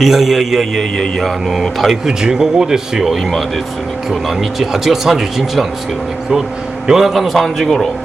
いやいやいやいやいやいやあの台風15号ですよ今ですね。今日何日？8月31日なんですけどね。今日夜中の3時頃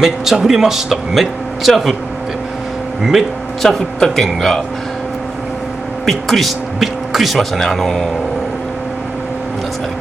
めっちゃ降りました。めっちゃ降って。めっちゃ降った件がびっくりしびっくりしましたね。あのなんですかね。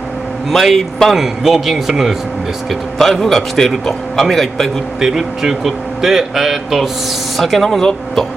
毎晩ウォーキングするんですけど台風が来ていると。雨がいっぱい降ってるっちゅうことで、えーと、酒飲むぞと。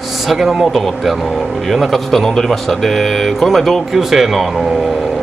酒飲もうと思ってあの夜中ずっと飲んでおりました。でこの前同級生のあの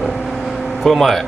この前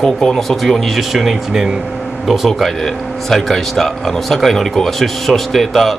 高校の卒業20周年記念同窓会で再会したあの酒井紀子が出所していた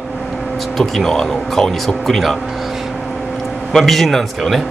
時のあの顔にそっくりな、まあ、美人なんですけどね。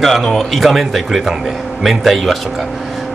があのイカ明太くれたんで明太イワシとか。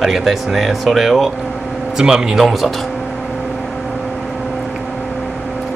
ありがたいですね。それをつまみに飲むぞと。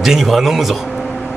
ジェニファー飲むぞ。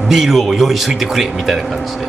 ビールを用意しといてくれみたいな感じで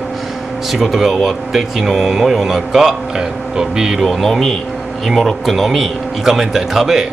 仕事が終わって昨日の夜中、え、っとビールを飲み芋ロック飲みイカ明太食べ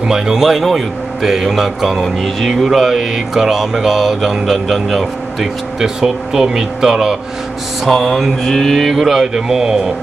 うまいのうまいの言って夜中の2時ぐらいから雨がじゃんじゃんじゃんじゃん降ってきて外見たら3時ぐらいでも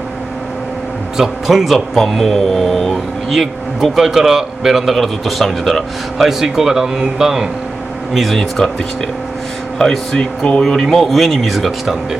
うザッパンザッパンもう家5階からベランダからずっと下見てたら排水溝がだんだん水に浸かってきて排水溝よりも上に水が来たんで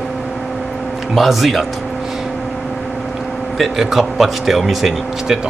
まずいなと。でカッパ来てお店に来てと。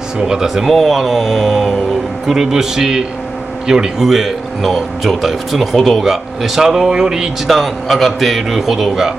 すごかったですね。もうあのー、くるぶしより上の状態。普通の歩道が。で車道より一段上がっている歩道が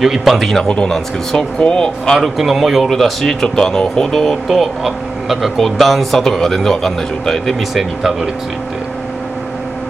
一般的な歩道なんですけどそこを歩くのも夜だしちょっとあの歩道とあなんかこう段差とかが全然分かんない状態で店にたどり着いて。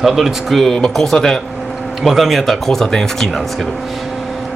たどり着く、まあ、交差点。若宮田交差点付近なんですけど。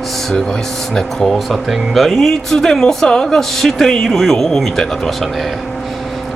すごいっすね。交差点がいつでも探しているよみたいになってましたね。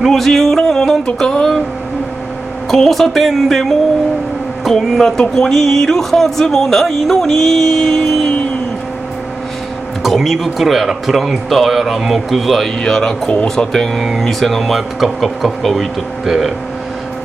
路地裏のなんとか交差点でもこんなとこにいるはずもないのに。ゴミ袋やらプランターやら木材やら交差点店の前プカプカプカプカ浮いとって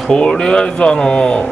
とりあえずあの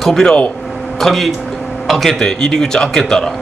扉を鍵開けて入り口開けたら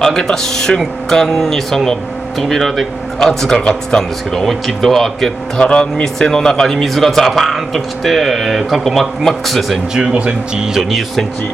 開けた瞬間にその扉で圧かかってたんですけど思いっきりドア開けたら店の中に水がザパーンときて過去マックスですね。1 5センチ以上2 0センチ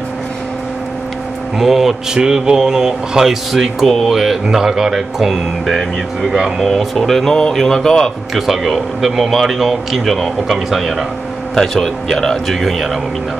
もう厨房の排水溝へ流れ込んで水がもうそれの夜中は復旧作業。でも周りの近所のおかみさんやら大将やら従業員やらもみんな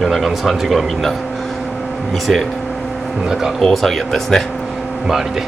夜中の3時頃みんな店なんか大騒ぎやったですね。周りで。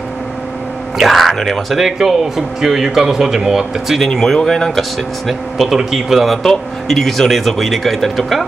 いやー濡れましたで今日復旧床の掃除も終わってついでに模様替えなんかしてですね。ボトルキープ棚と入り口の冷蔵庫入れ替えたりとか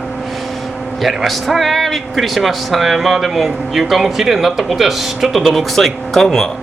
やりましたね。びっくりしましたね。まあでも床も綺麗になったことやしちょっとどぶ臭い感は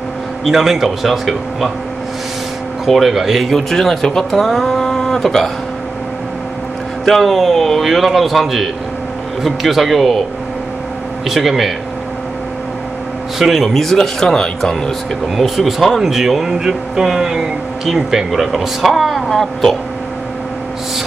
否めんかもしれないですけど。まあこれが営業中じゃなくてよかったなとか。であの夜中の3時復旧作業一生懸命するにも水が引かないかんのですけどもうすぐ3時40分近辺ぐらいからさーっと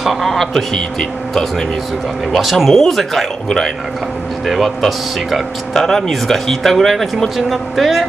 さーっと引いていったですね水がね。わしゃもうぜかよぐらいな感じで。私が来たら水が引いたぐらいな気持ちになって。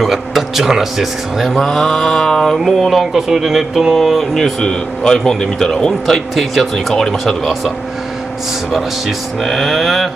よかったっちゅう話ですけどね。まあもうなんかそれでネットのニュース iPhone で見たら温帯低気圧に変わりましたとか朝素晴らしいっすね。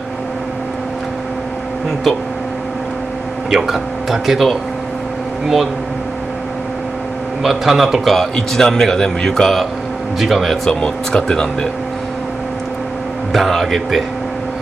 本当よかったけどもうまあ棚とか1段目が全部床直のやつはもう使ってたんで段上げて、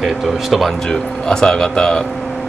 えーと、一晩中朝方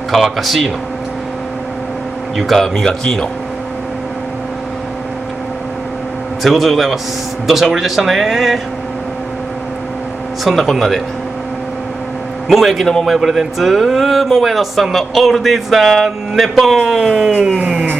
乾かしいの床磨きのということでございます。土砂降りでしたね。そんなこんなで。桃焼きの桃屋プレゼンツ桃屋のさんのオールディーズだネポン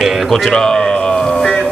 えー、こちら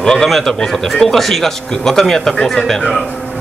若宮田交差点福岡市東区若宮田交差点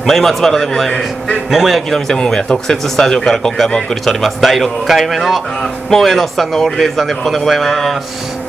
前松原でございます。桃焼きの店桃屋特設スタジオから今回もお送りしております。第6回目の桃屋のさんのオールデイズ・ザ・ネッポンでございます。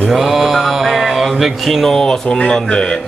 いやーで昨日はそんなんで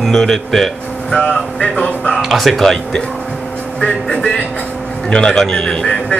濡れて汗かいて夜中に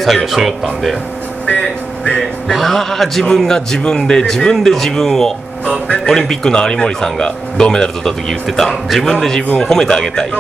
作業しよったんで。まあ自分が自分で自分で自分を。オリンピックの有森さんが銅メダル取った時言ってた自分で自分を褒めてあげたい。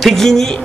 敵に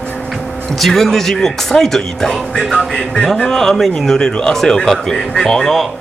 自分で自分を臭いと言いたい。まあ雨に濡れる汗をかく。この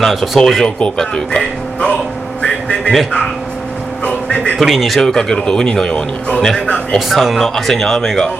なんでしょう相乗効果というか。ね。プリンに醤油かけるとウニのようにねおっさんの汗に雨が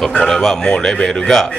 とこれはもうレベルが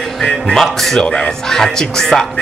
マックスでございます。8草、まあ、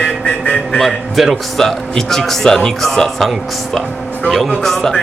0草1草2草3草4草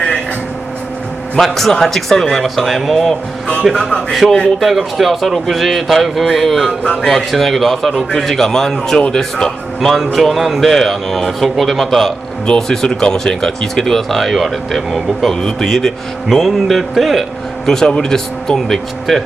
マックスの8草でございましたね。もう消防隊が来て朝6時台風は来てないけど朝6時が満潮ですと。満潮なんであのそこでまた増水するかもしれんから気をつけてください言われてもう僕はずっと家で飲んでて土砂降りですっ飛んできて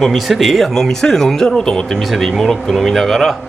もう店でええやもう店で飲んじゃろうと思って店で芋ロック飲みながら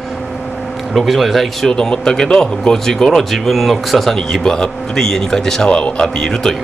6時まで待機しようと思ったけど5時頃自分の臭さにギブアップで家に帰ってシャワーを浴びるという。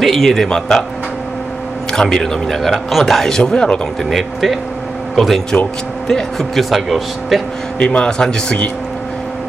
で家でまた缶ビール飲みながらあもう大丈夫やろうと思って寝て午前中起きて復旧作業して今3時過ぎ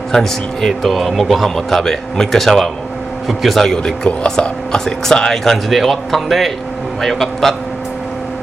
3時過ぎえっ、ー、ともうご飯も食べもう一回シャワーも復旧作業で今日朝汗臭い感じで終わったんでまあよかった。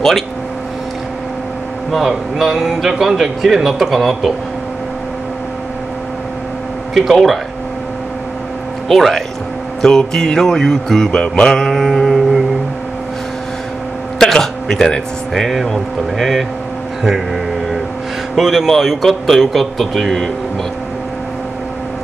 終わり。まあなんじゃかんじゃ綺麗になったかなと。結果オーライ。オーライ。時の行くまま。みたいなやつですね。ほんとねそれでまあよかったよかったという、まあ、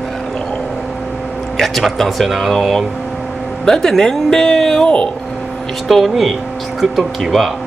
あのやっちまったんですよね。あの大体年齢を人に聞く時は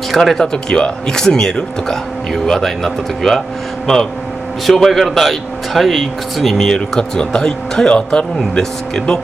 聞かれた時はいくつ見えるとかいう話題になった時はまあ商売から大体いくつに見えるかっていうのは大体当たるんですけど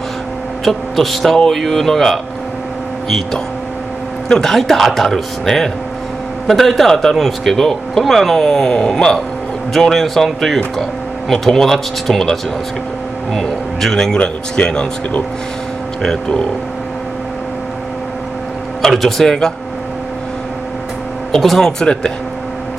ちょっと下を言うのがいいと。でも大体当たるっすね、まあ、大体当たるんですけどこれもあのー、まあ常連さんというかもう友達っち友達なんですけどもう10年ぐらいの付き合いなんですけどえっ、ー、とある女性がお子さんを連れて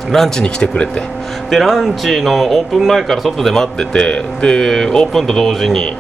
ランチに来てくれてでランチのオープン前から外で待っててでオープンと同時に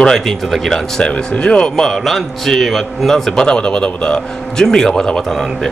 ご来店いただきランチタイムですね。じゃあまあランチはなんせバタバタバタバタ準備がバタバタなんで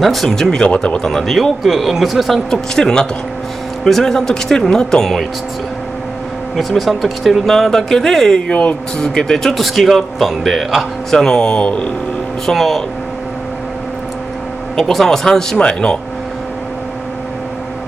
なんつっても準備がバタバタなんでよく娘さんと来てるなと。娘さんと来てるなと思いつつ娘さんと来てるなだけで営業を続けてちょっと隙があったんでああのそのお子さんは3姉妹の、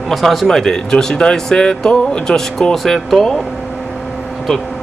まあ、3姉妹で女子大生と女子高生とあと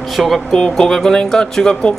小学校高学年か中学校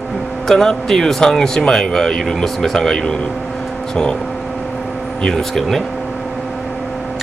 かなっていう3姉妹がいる娘さんがいるそのいるんですけどね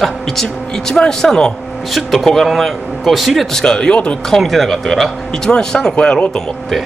あ一一番下のシュッと小柄なこうシルエットしかようと顔見てなかったから一番下の子やろうと思って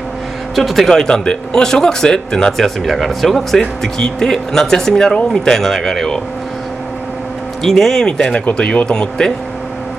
ちょっと手が空いたんで「お小学生?」って夏休みだから「小学生?」って聞いて「夏休みだろ?」みたいな流れを「いいね」みたいなこと言おうと思って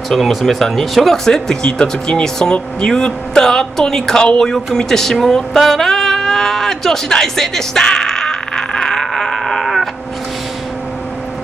その娘さんに「小学生?」って聞いた時にその言った後に顔をよく見てしもうたら女子大生でした。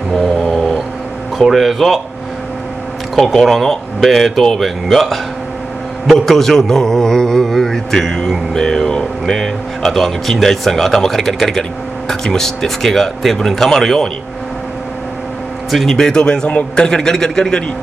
もうこれぞ心のベートーベンがバカじゃないっていう運命をね。あとあの金田一さんが頭カリカリカリカリかきむしってフケがテーブルにたまるように。ついにベートーベンさんもガリガリガリガリガリガリ。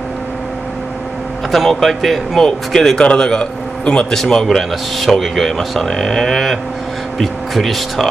頭をかいてもうフケで体が埋まってしまうぐらいな衝撃を得ましたね。びっくりした。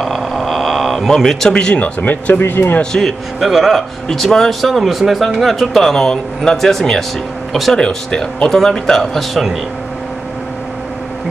まあめっちゃ美人なんですよ。めっちゃ美人やしだから一番下の娘さんがちょっとあの夏休みやしおしゃれをして大人びたファッションに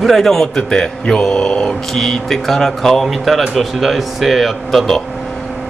ぐらいで思っててよう聞いてから顔見たら女子大生やったと。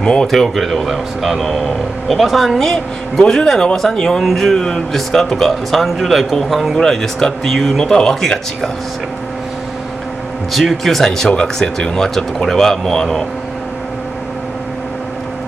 もう手遅れでございます。あのおばさんに50代のおばさんに40ですかとか30代後半ぐらいですかっていうのとは訳が違うんですよ。19歳に小学生というのはちょっとこれはもうあの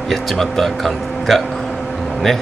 やっちまった感がもうね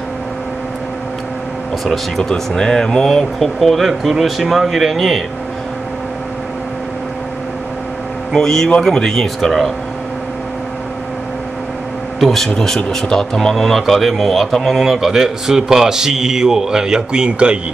恐ろしいことですね。もうここで苦し紛れにもう言い訳もできんですからどうしようどうしようどうしよう。と頭の中でもう頭の中でスーパー CEO 役員会議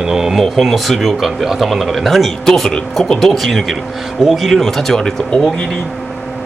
あのもうほんの数秒間で頭の中で何？どうする？ここどう切り抜ける？大喜利よりも立ち悪いと大喜利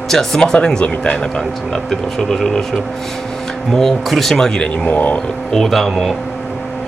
じゃ済まされんぞみたいな感じになってどうしようどうしよう。どうしようもう苦し紛れにもうオーダーも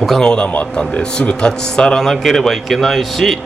他のオーダーもあったんですぐ立ち去らなければいけないし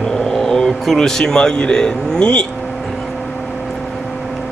もう苦し紛れに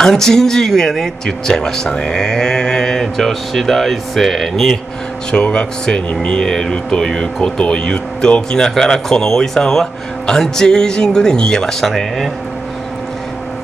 アンチエンジングやねって言っちゃいましたね。女子大生に小学生に見えるということを言っておきながらこのおいさんはアンチエイジングで逃げましたね。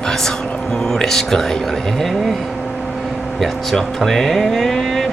まあそら嬉しくないよね。やっちまったね。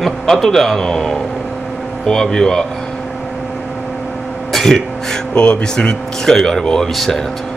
まあ後であのお詫びはって お詫びする機会があればお詫びしたいなと。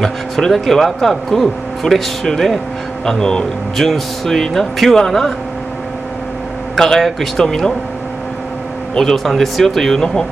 まあ、それだけ若くフレッシュであの純粋なピュアな輝く瞳のお嬢さんですよというのを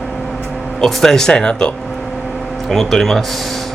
お伝えしたいなと思っております。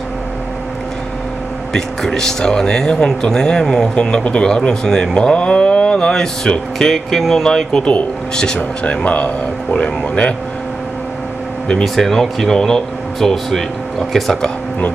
びっくりしたわね本当ね。もうこんなことがあるんですね。まあないっすよ。経験のないことをしてしまいましたね。まあこれもね。で店の昨日の増水あ今朝かの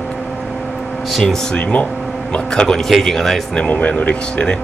浸水も、まあ、過去に経験がないですね桃屋の歴史でね。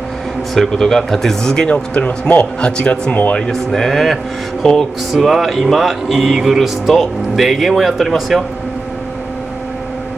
そういうことが立て続けに起こっております。もう8月も終わりですね。ホークスは今イーグルスとデーゲームをやっておりますよ。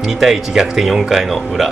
2対1逆転4回の裏。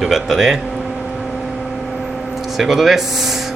よかったね。そういうことです。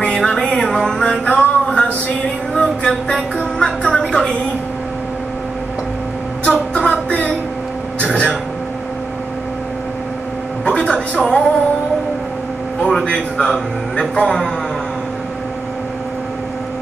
南の中を走り抜けてく真っ赤な緑ちょっと待ってじゃかじゃんボケたでしょオールデイズだネポン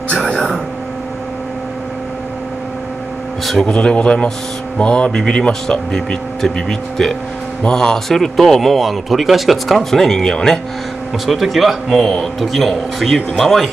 じゃじゃんそういうことでございます。まあビビりました。ビビってビビって。まあ焦るともうあの取り返しがつかんですね人間はね。もうそういう時はもう時の過ぎゆくままに。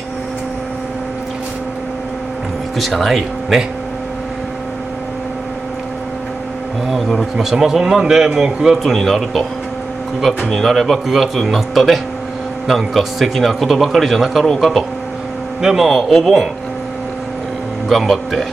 行くしかないよね。ああ驚きました。まあそんなんでもう9月になると。9月になれば9月になったでなんか素敵なことばかりじゃなかろうかと。でまあお盆頑張って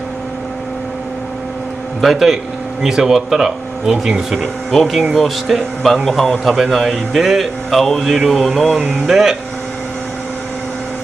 大体店終わったらウォーキングする。ウォーキングをして晩ご飯を食べないで青汁を飲んで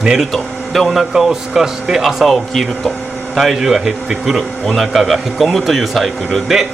寝ると。でお腹を空かして朝起きると。体重が減ってくる。お腹がへこむというサイクルで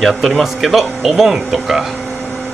やっておりますけどお盆とか、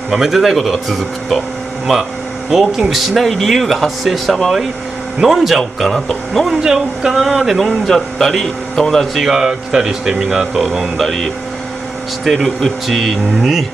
まあ、めでたいことが続くと。まあウォーキングしない理由が発生した場合飲んじゃおっかなと。飲んじゃおっかなで飲んじゃったり友達が来たりしてみんなと飲んだりしてるうちに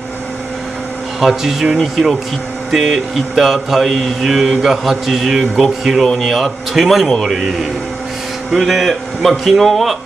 82キロ切っていた体重が85キロにあっという間に戻り。それでまあ昨日は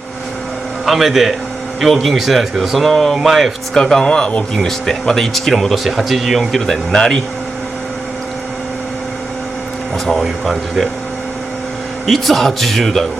雨でウォーキングしてないですけどその前2日間はウォーキングしてまた1キロ戻して84キロ台になり、まあ、そういう感じで。いつ80代を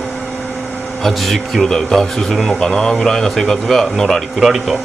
80キロ台を脱出するのかなぐらいな生活がのらりくらりと。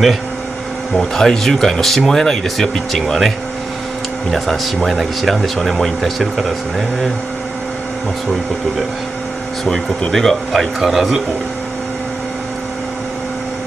ね。もう体重界の下柳ですよピッチングはね。皆さん下柳知らんでしょうね。もう引退してるからですね。まあそういうことで。そういうことでが相変わらず多い。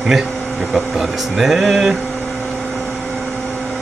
ねよかったですね。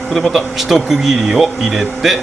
これまた一区切りを入れて。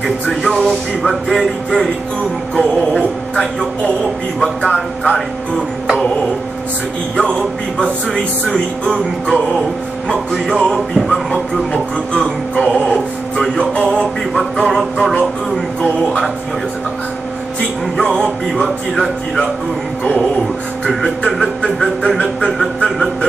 月曜日はゲリゲリうんこ。火曜日はカリカリうんこ。水曜日はスイスイうんこ。木曜日はもくもくうんこ。土曜日はトロトロうんこ。あら金曜日寄せた。金曜日はキラキラうんこトゥルトゥルトゥルトゥルトゥルトゥルト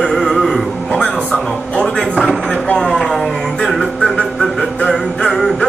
ゥもめのさんのオールデイズ・ザ・ネポントゥルトゥルトゥルトゥルトゥルトゥ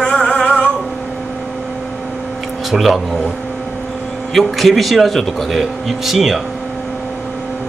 それであのよく KBC ラジオとかで深夜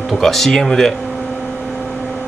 とか CM で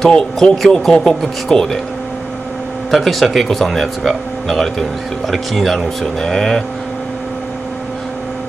と公共広告機構で竹下恵子さんのやつが流れてるんですけどあれ気になるんですよね。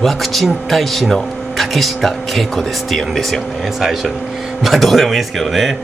ワクチン大使の竹下恵子ですって言うんですよね最初に。まあどうでもいいですけどね。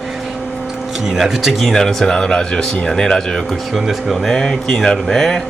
気になるっちゃ気になるんですよねあのラジオ深夜ね。ラジオよく聞くんですけどね。気になるね。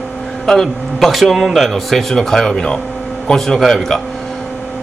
あの爆笑問題の先週の火曜日の今週の火曜日か。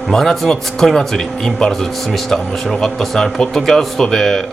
真夏のツッコミ祭りインパルス堤下。面白かったですね。あれポッドキャストで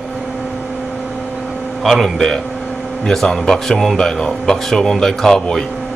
あるんで皆さんあの爆笑問題の爆笑問題カーボーイ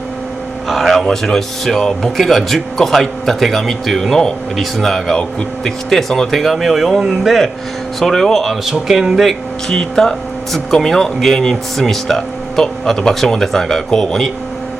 あれ面白いっすよ。ボケが10個入った手紙というのをリスナーが送ってきてその手紙を読んでそれをあの初見で聞いたツッコミの芸人堤下とあと爆笑問題さんが交互に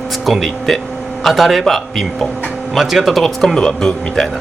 突っ込んでいって当たればピンポン。間違ったとこ突っ込めばブーみたいな。い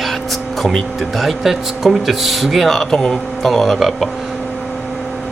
やツッコミって大体ツッコミってすげえなと思ったのはなんかやっぱ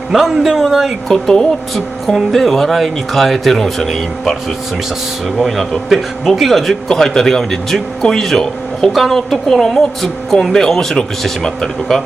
何でもないことを突っ込んで笑いに変えてるんですよねインパルス堤下すごいなと。でボケが10個入った手紙で10個以上他のところも突っ込んで面白くしてしまったりとか。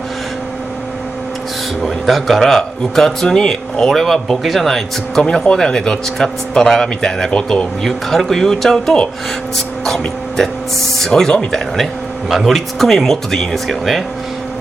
すごいね。だからうかつに「俺はボケじゃないツッコミの方だよねどっちかっつったら」みたいなことを軽く言っちゃうとツッコミってすごいぞみたいなね。まあノリツッコミもっとでいいんですけどね。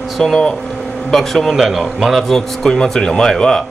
その爆笑問題の真夏のツッコミ祭りの前は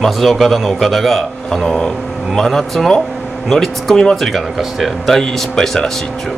増田岡田の岡田があの真夏のノリツッコミ祭りかなんかして大失敗したらしいっちゅう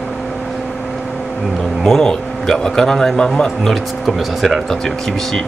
ものがわからないまんまノリツッコミをさせられたという厳しい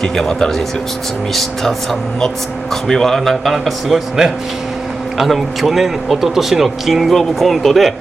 経験もあったらしいんですけど堤下さんのツッコミはなかなかすごいですねあの去年一昨年のキングオブコントで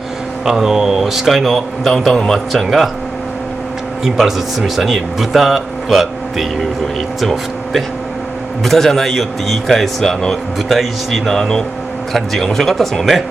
あの司会のダウンタウンのまっちゃんがインパルス堤下に「豚は」っていうふうにいつも振って「豚じゃないよ」って言い返すあの豚いじりのあの感じが面白かったですもんね。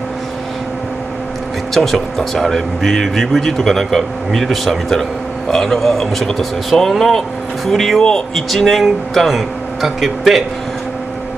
めっちゃ面白かったんですよ。あれ DVD とかなんか見れる人は見たらあれは面白かったですね。その振りを1年間かけて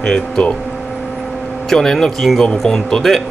えっ、と去年のキングオブコントで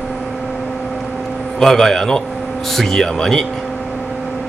我が家の杉山に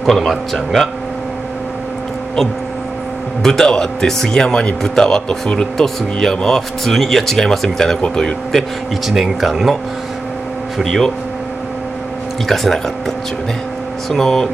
このまっちゃんが「豚は?」って杉山に「豚は?」と振ると杉山は普通に「いや違います」みたいなことを言って1年間の振りを活かせなかったっちゅうねその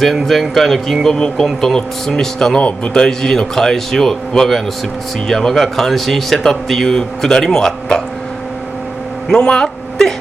前々回のキングオブコントの堤下の舞台いじりの返しを我が家の杉山が感心してたっていうくだりもあったのもあって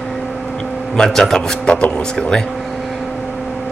まっちゃん多分振ったと思うんですけどね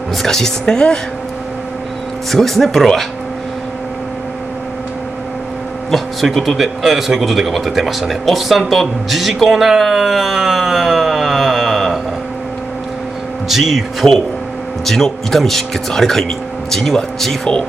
難しいっすねすごいっすねプロはまあそういうことで、えーそういうことで頑張って出ましたね。おっさんと時事コーナー。G4 痔の痛み出血腫れかゆみ。痔には G4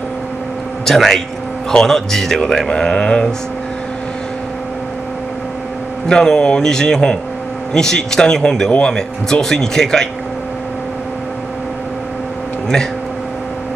じゃない方の時事でございます。であの西日本。西北日本で大雨。増水に警戒。ね。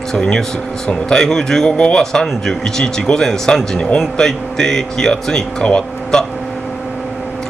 そういうニュースその台風15号は31日午前3時に温帯低気圧に変わった。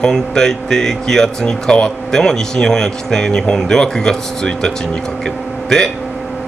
温帯低気圧に変わっても西日本や北日本では9月1日にかけて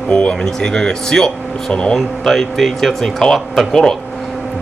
大雨に警戒が必要。その温帯低気圧に変わった頃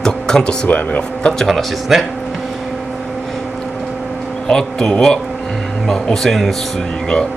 どっかんとすごい雨が降ったっていう話ですね。あとは、まあ、汚染水が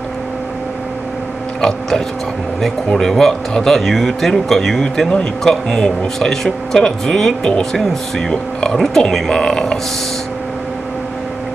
あったりとか。ねこれはただ言うてるか言うてないかもう最初からずっと汚染水はあると思います。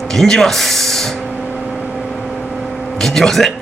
吟じます。吟じません。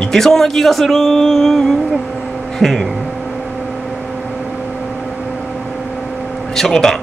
いけそうな気がする。うん。しょこたん。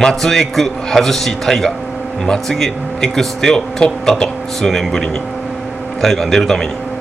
松エク外し大河。まつげエクステを取ったと数年ぶりに。大河に出るために。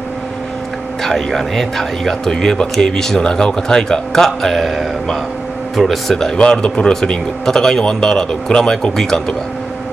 大河ね大河といえば KBC の長岡大河か、えーまあプロレス世代ワールドプロレスリング戦いのワンダーラード蔵前国技館とか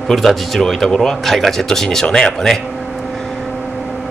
古舘一郎がいた頃はタイガージェットシーンでしょうねやっぱね。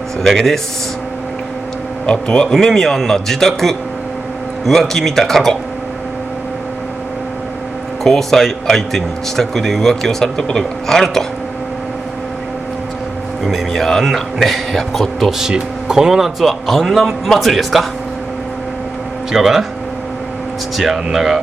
それだけです。あとは梅宮アンナ自宅浮気見た過去。交際相手に自宅で浮気をされたことがあると。梅宮アンナ。ねいや今年この夏はアンナ祭りですか？違うかな？土屋アンナが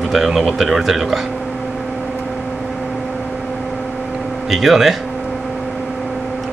舞台を登ったり降りたりとか。いいけどね。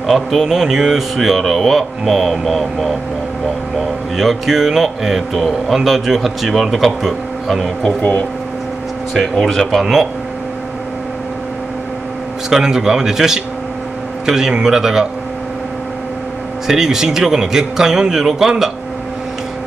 あとのニュースやらはまあまあまあまあまあまあ野球の、えー、とアンダー18ワールドカップあの高校生オールジャパンの2日連続雨で中止。巨人村田がセ・リーグ新記録の月間46安打。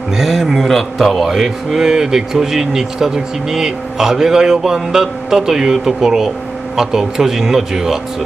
ねえ村田は FA で巨人に来た時に阿部が4番だったというところ。あと巨人の重圧。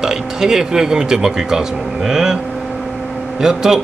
大体 FA 組ってうまくいかんすもんね。やっと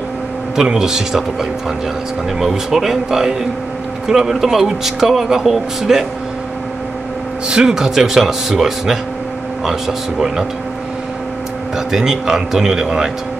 取り戻してきたとかいう感じじゃないですかね。まあそれに比べるとまあ内川がホークスですぐ活躍したのはすごいですね。あの人はすごいなと。伊達にアントニオではないと。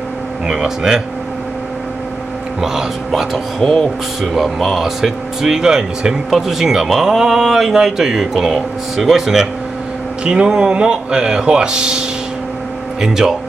思いますね。まあ、あとホークスはまあ摂津以外に先発陣がまあいないというこのすごいですね。昨日も、えー、ホアシ炎上、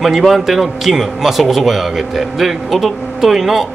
まあ、2番手のキム、まあ、そこそこに上げて。でおとといの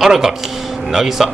荒垣渚。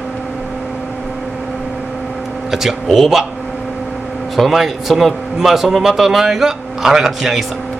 あ違う大場。その前にその,、まあ、そのまた前が荒垣渚。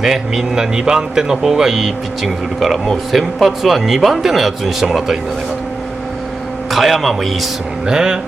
ねみんな2番手の方がいいピッチングするからもう先発は2番手のやつにしてもらったらいいんじゃないかと。加山もいいっすもんね。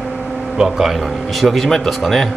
若いのに。石垣島やったっすかね、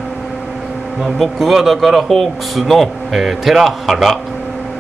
まあ、僕はだからホークスの、えー、寺原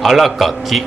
荒垣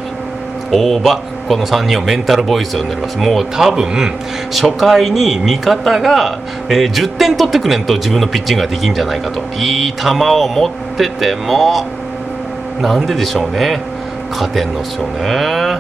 大場この3人をメンタルボイスと呼んでおります。もう多分初回に味方が、えー、10点取ってくれんと自分のピッチングができんじゃないかと。いい球を持っててもなんででしょうね。勝てんのっすよね。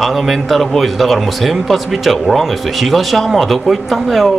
あのメンタルボーイズだからもう先発ピッチャーがおらんのですよ。東浜はどこ行ったんだよ。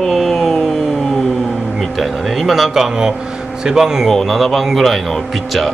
みたいなね。今なんかあの背番号7番ぐらいのピッチャ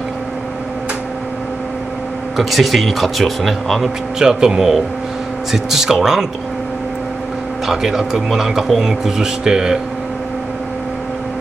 ーが奇跡的に勝ちをすね。あのピッチャーともう摂津しかおらんと。武田君もなんかフォーム崩して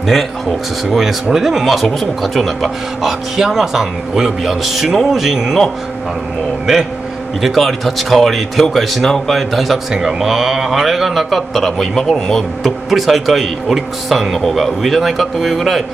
ねホークスすごいね。それでもまあそこそこ課長のやっぱ秋山さんおよびあの首脳陣のあのもうね入れ替わり立ち替わり手を変え品を変え大作戦がまああれがなかったらもう今頃もうどっぷり最下位オリックスさんの方が上じゃないかというぐらい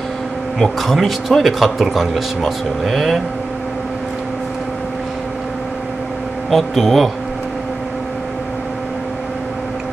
もう紙一重で勝っとる感じがしますよね。あとは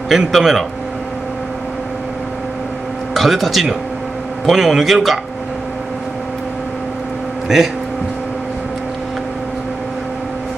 エンタメ欄。風立ちぬ。ポニョを抜けるか。ね。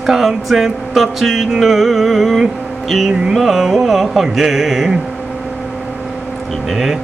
風立ちぬ。今はハゲ。いいね。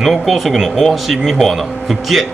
脳梗塞の大橋美穂アナ復帰へ。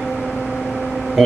お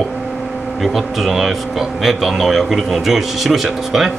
よかったじゃないですか。ね旦那はヤクルトの上司白石やったんですかね。ね。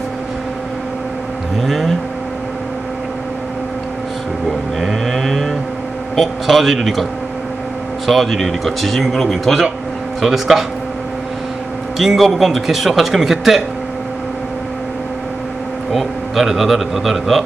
すごいねお沢尻リカ沢尻リカ知人ブログに登場。そうですか。キングオブコント決勝8組決定。お誰だ誰だ誰だ。ん？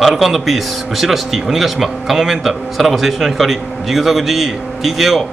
アルカンドピース。後ろシティ鬼ヶ島。カモメンタル。さらば青春の光。ジグザグジギー。TKO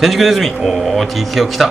天竺ネズミ。おお TKO 来た。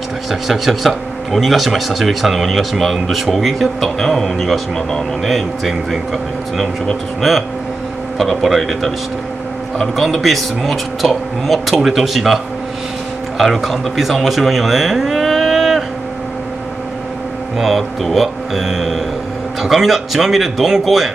来た来た来た来た来た。鬼ヶ島久しぶり来たね。鬼ヶ島衝撃やったね。鬼ヶ島のあのね前々回のやつね。面白かったですね。パラパラ入れたりして。アルカンドピースもうちょっともっと売れてほしいな。アルカンドピースは面白いよね。まああとは、えー、高見菜血まみれドーム公演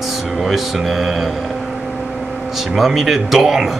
すごいっすね。血まみれドーム。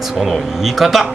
その言い方。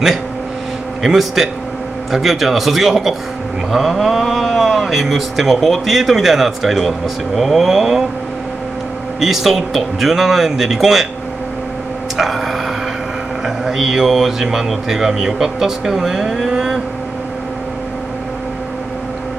ね「M ステ」竹内アナ卒業報告。まあ「M ステ」も48みたいな扱いでございますよ。イーストウッド17年で離婚へ。ああ硫黄島の手紙よかったっすけどね。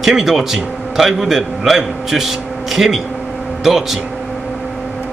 ケミ道珍台風でライブ中止。ケミ道珍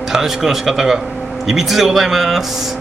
短縮の仕方がいびつでございます。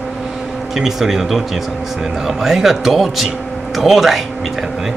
ケミストリーの道珍さんですね。名前が道珍道大。みたいなね。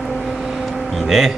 いいね。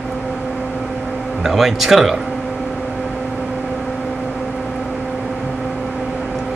名前に力がある。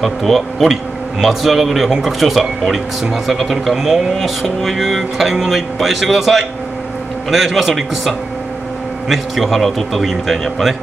あとはオリ松坂取り本格調査。オリックス松坂取りかもうそういう買い物いっぱいしてください。お願いしますオリックスさん。ね清原を取った時みたいにやっぱね。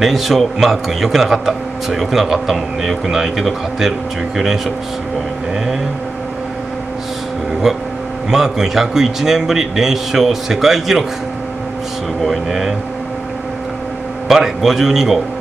連勝マー君良くなかった。そう良くなかったもんね。良くないけど勝てる。19連勝。すごいね。すごい。マー君101年ぶり連勝世界記録。すごいね。バレ52号。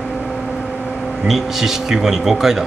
に四死球後に5回だ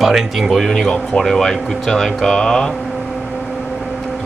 バレンティン52号。これはいくんじゃないか？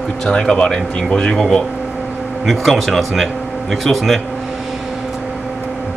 いくんじゃないかバレンティン55号。抜くかもしれませんね。抜きそうですね。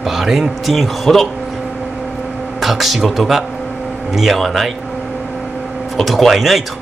バレンティンほど隠し事が似合わない。男はいないと。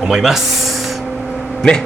思います。ね。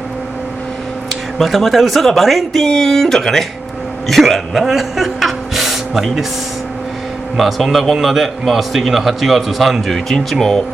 またまた嘘がバレンティンとかね。言わんな。まあいいです。まあそんなこんなでまあ素敵な8月31日も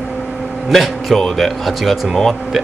ね今日で8月も終わって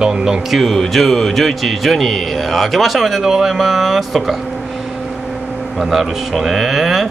どんどん9101112明けましておめでとうございますとかまあなるっしょね。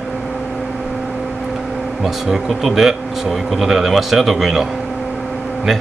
まあそういうことでそういうことでが出ましたよ得意の。ね。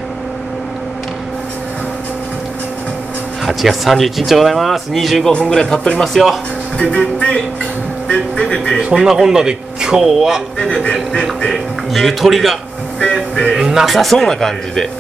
8月31日でございます。25分ぐらい経っておりますよ。そんなこんなで今日は。ゆとりが。なさそうな感じで。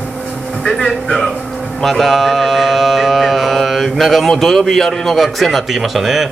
またなんかもう土曜日やるのが癖になってきましたね。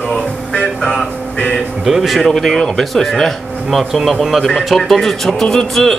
土曜日収録できるのがベストですね。まあそんなこんなで、まあ、ちょっとずつちょっとずつ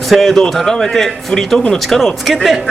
精度を高めてフリートークの力をつけて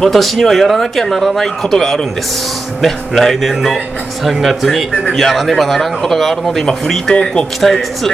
私にはやらなきゃならないことがあるんです。ね来年の3月にやらねばならんことがあるので今フリートークを鍛えつつ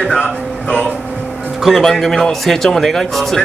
この番組の成長も願いつつ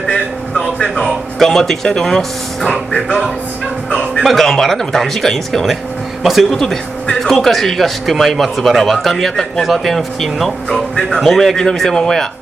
頑張っていきたいと思います。まあ頑張らんでも楽しいからいいんですけどね。まあそういうことで福岡市東区前松原若宮田交差点付近の桃焼きの店桃屋。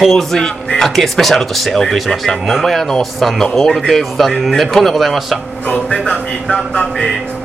洪水明けスペシャルとしてお送りしました桃屋のおっさんのオールデイズ・ザ・ネッポンでございました。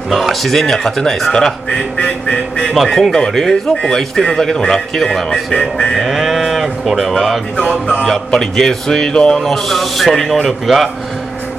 まあ自然には勝てないですからまあ今回は冷蔵庫が生きてただけでもラッキーでございますよ。ねこれはやっぱり下水道の処理能力が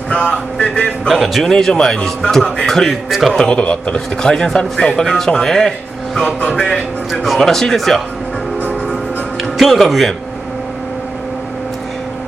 なんか10年以上前にどっかり使ったことがあったらして改善されてたおかげでしょうね。素晴らしいですよ。今日の格言。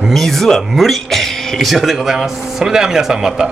水は無理。以上でございます。それでは皆さんまた。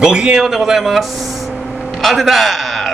ごきげんようでございます。アデダ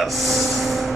ース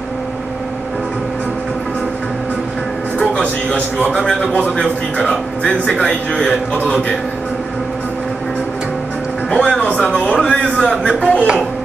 福岡市東区若宮と交差点付近から全世界中へお届け。桃屋のおっさんのオールディーズ・ザ・ネポー。